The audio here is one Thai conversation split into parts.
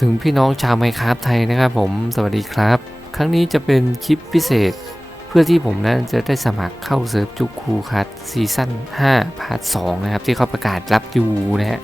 ถึงพี่น้องชาวไมครับไทยนะครับผม สวัสดีครับ ครั้งนี้จะเป็นคลิปพิเศษ เพื่อที่ผมนั้นจะได้สมัครเข้าเซิร์ฟจุกคูคัทซีซั่น5พาร์ท2นะครับ ที่เขาประกาศรับอยู่นะฮะ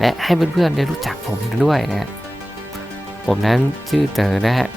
และให้เพื่อนๆได้รู้จักผมด้วยนะฮะผมนั้นชื่อเต๋อนะฮะ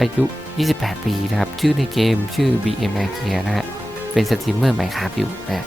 อายุ 28 ปีนะครับ ชื่อในเกมชื่อ BM i g e a นะฮะ เป็นสตรีมเมอร์ไมครับอยู่นะฮะ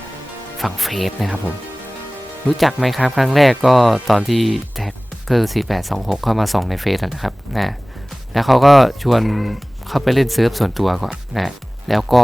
ฝั่งเฟซนะครับผม รู้จักไมครับครั้งแรกก็ตอนที่แท็ก เกอร์4826 เข้ามาส่องในเฟซนะครับนะแล้วเขาก็ชวนเข้าไปเล่นเซิร์ฟส่วนตัวก่อนนะแล้วก็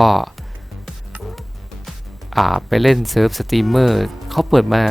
อ่าไปเล่นเซิร์ฟสตรีมเมอร์เขาเปิดมา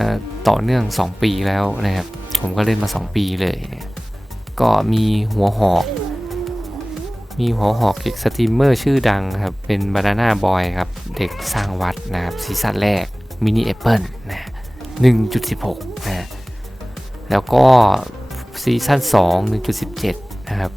ต่อเนื่อง 2 ปีแล้วนะครับ ผมก็เล่นมา 2 ปีเลยนะก็มีหัวหอก มีหัวหอกอีกสตรีมเมอร์ชื่อดังครับ เป็นบานาน่าบอยครับ เด็กสร้างวัดนะครับซีซั่นแรกมินิแอปเปิลนะ1.16นะ แล้วก็ซีซั่น2 1.17 นะครับ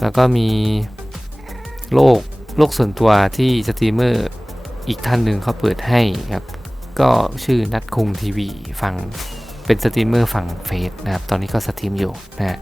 แล้วก็มีโลกโลกส่วนตัวที่สตรีมเมอร์อีกท่านหนึ่งเขาเปิดให้ครับ ก็ชื่อนัดคุงทีวีฝั่งเป็นสตรีมเมอร์ฝั่งเฟสนะครับ ตอนนี้ก็สตรีมอยู่นะฮะ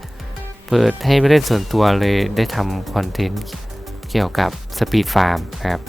เปิดให้ไปเล่นส่วนตัวเลยได้ทำคอนเทนต์เกี่ยวกับสปีดฟาร์มครับ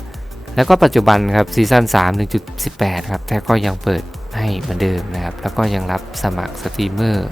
แล้วก็ปัจจุบันครับซีซั่น3 1.18 ครับ แต่ก็ยังเปิด ให้เหมือนเดิมนะครับ แล้วก็ยังรับสมัครสตรีมเมอร์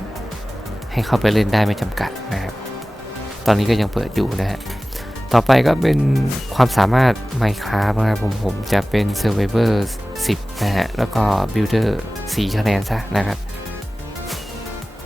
ให้เข้าไปเล่นได้ไม่จำกัดนะครับ ตอนนี้ก็ยังเปิดอยู่นะฮะ ต่อไปก็เป็นความสามารถ Minecraft นะครับผมผมจะเป็น Survivor 10 นะฮะ แล้วก็ Builder 4คะแนนซะนะครับ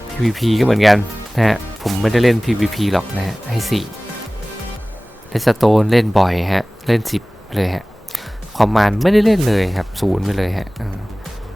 PVP ก็เหมือนกันนะฮะ ผมไม่ได้เล่น PVP หรอกนะฮะ ให้4เลสโตนเล่นบ่อยฮะ เล่น 10 เลยฮะ คอมมานด์ไม่ได้เล่นเลยครับศูนย์ไปเลยฮะ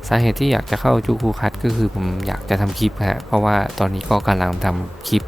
สาเหตุที่อยากจะเข้าจูคูคัตก็คือผมอยากจะทำคลิปฮะเพราะว่าตอนนี้ก็กำลังทำคลิป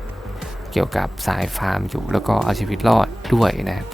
เกี่ยวกับสายฟาร์มอยู่แล้วก็เอาชีวิตรอดด้วยนะครับ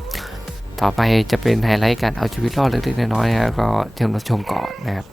ต่อไปจะเป็นไฮไลท์การเอาชีวิตรอดเล็กๆน้อยๆนะก็เชิญรับชมก่อนนะครับ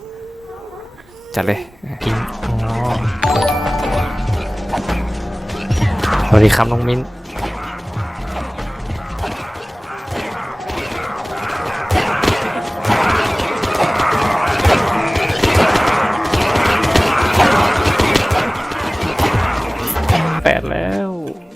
จัดเลยนสวัสดีครับน้องมิ้น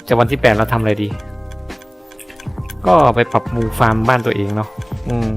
จะวันที่แปดเราทำอะไรดี ก็ไปปรับปรุงฟาร์มบ้านตัวเองเนาะอืม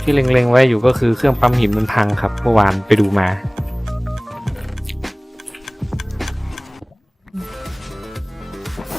ที่เล็งๆไว้อยู่ก็คือเครื่องปั๊มหินมันพังครับ เมื่อวานไปดูมา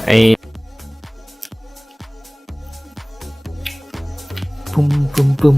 ไอปุ้มปุ้มปุ้ม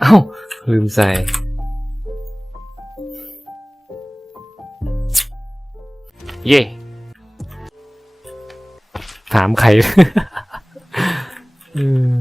เอ้า ลืมใส่ เย่ถามใครอืม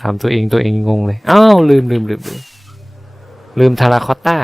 ถามตัวเองตัวเองงงเลย อ้าว ลืมลืมลืมลืมลืมทาราคอตต้า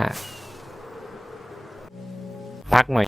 พักหน่อย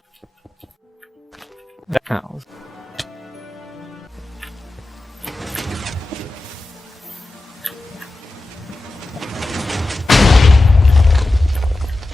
อ้าว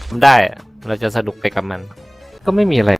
ทำได้อะเราจะสนุกไปกับมัน ก็ไม่มีอะไร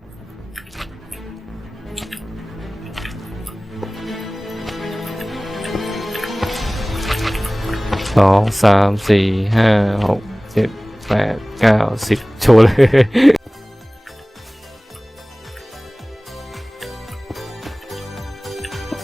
สองสามสี่ห้าหกเจ็ดแปดเก้าสิบโชว์เลย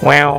แวว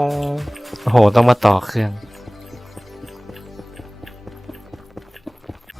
โอ้โห ต้องมาต่อเครื่อง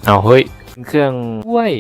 เอาเฮ้ย เครื่องห้วย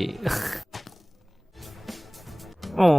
อ๋อ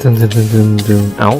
ดึงดึงดึงดึงดึงเอา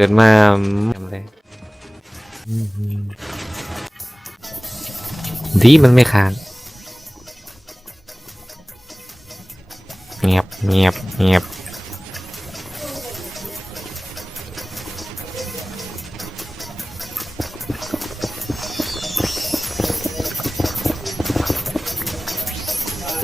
เกิดมาทำเลยดีมันไม่ค้างเงียบเงียบเงียบ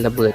ระเบิด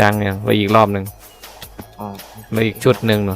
ยังยังไปอีกรอบหนึ่งอ๋อ ไปอีกชุดหนึ่งหนู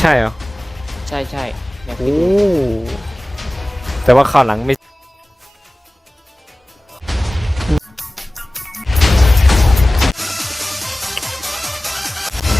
ใช่เหรอใช่ใช่เนี่ยโอ้แต่ว่าคราวหลังไม่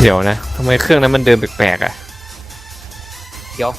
เดี๋ยวนะทำไมเครื่องนั้นมันเดินแปลกๆอะ เดี๋ยว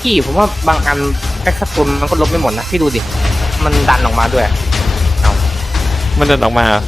พี่ผมว่าบางอันแบ็กสตูนมันก็ลบไม่หมดนะพี่ดูดิ มันดันออกมาด้วย มันเดินออกมาเหรอ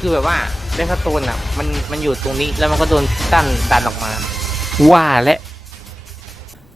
คือแบบว่าแบ็กสตูนอะ มันมันอยู่ตรงนี้แล้วมันก็โดนดันดันออกมา ว่าและ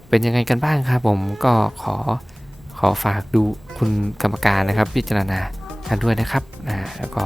เป็นยังไงกันบ้างครับผมก็ขอขอฝากดูคุณกรรมการนะครับ พิจารณากันด้วยนะครับนะแล้วก็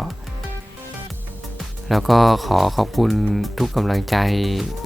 แล้วก็ขอขอบคุณทุกกำลังใจ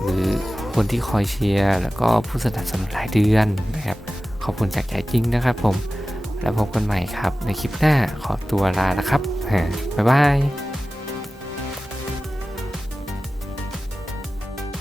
หรือคนที่คอยเชียร์แล้วก็ผู้สนับสนุนหลายเดือนนะครับ ขอบคุณจากใจจริงนะครับผม แล้วพบกันใหม่ครับในคลิปหน้าขอตัวลาแล้วครับ บ๊ายบาย